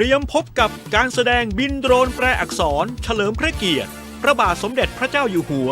รียมพบกับการแสดงบินโดรนแปลอักษร เฉลิมพระเกียรติ พระบาทสมเด็จพระเจ้าอยู่หัว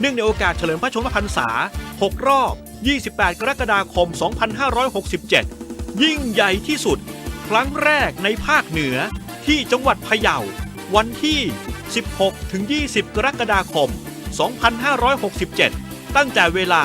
เนื่องในโอกาสเฉลิมพระชนมพรรษา 6 รอบ 28 กรกฎาคม 2567 ยิ่งใหญ่ที่สุด ครั้งแรกในภาคเหนือที่จังหวัดพะเยา วันที่ 16-20 กรกฎาคม 2567 ตั้งแต่เวลา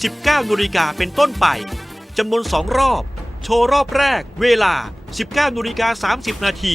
19นาฬิกาเป็นต้นไปจำนวน 2 รอบ โชว์รอบแรก เวลา 19นาฬิกา30 นาที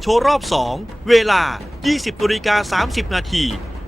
โชว์รอบ 2 เวลา 20นาฬิกา30 นาที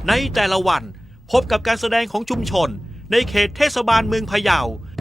ในแต่ละวันพบกับการแสดงของชุมชน ในเขตเทศบาลเมืองพะเยา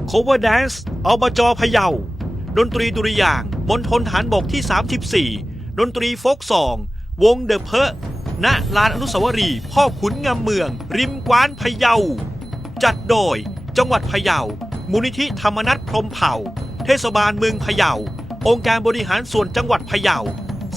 Cover Dance อบจพะเยา ดนตรีดุริยางมณฑลฐานบกที่ 34 ดนตรีโฟกซอง วงเดอะเพอะณลานอนุสาวรีย์พ่อขุนงามเมือง ริมกว้านพะเยา จัดโดยจังหวัดพะเยา มูลนิธิธรรมนัฐพรมเผ่า เทศบาลเมืองพะเยา องค์การบริหารส่วนจังหวัดพะเยา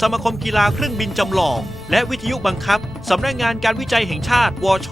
สมาคมกีฬาเครื่องบินจำลอง และวิทยุบังคับ สำนักงานการวิจัยแห่งชาติ วช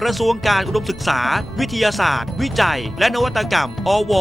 กระทรวงการอุดมศึกษา วิทยาศาสตร์ วิจัย และนวัตกรรม อว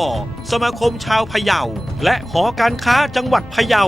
สมาคมชาวพะเยา และหอการค้าจังหวัดพะเยา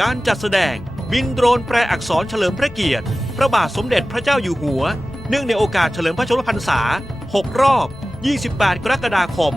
การจัดแสดงบินโดรนแปลอักษรเฉลิมพระเกียรติ พระบาทสมเด็จพระเจ้าอยู่หัว เนื่องในโอกาสเฉลิมพระชนมพรรษา 6 รอบ 28 กรกฎาคม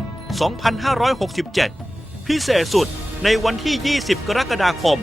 2567 พิเศษสุดในวันที่ 20 กรกฎาคม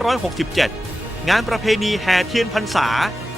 2567 งานประเพณีแห่เทียนพรรษา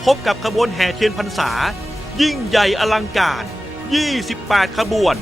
พบกับขบวนแห่เทียนพรรษา ยิ่งใหญ่อลังการ 28 ขบวน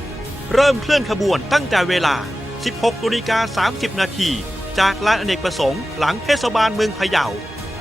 เริ่มเคลื่อนขบวนตั้งแต่เวลา 16นาฬิกา30 นาที จากลานอเนกประสงค์หลังเทศบาลเมืองพะเยา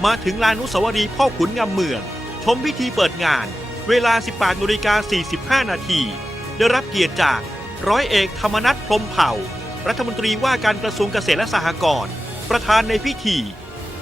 มาถึงลานอนุสาวรีย์พ่อขุนงามเมือง ชมพิธีเปิดงาน เวลา 18นาฬิกา45 นาที ได้รับเกียรติจากร้อยเอกธรรมนัฐพรมเผ่า รัฐมนตรีว่าการกระทรวงเกษตรและสหกรณ์ประธานในพิธี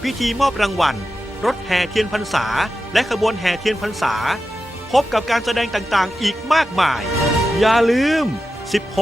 พิธีมอบรางวัล รถแห่เทียนพรรษา และขบวนแห่เทียนพรรษา พบกับการแสดงต่างๆ อีกมากมาย อย่าลืม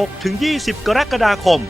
16-20 กรกฎาคม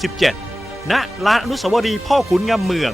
2567 ณ ลานอนุสาวรีย์พ่อขุนงามเมือง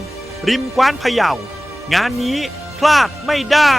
ริมกว้านพะเยา งานนี้พลาดไม่ได้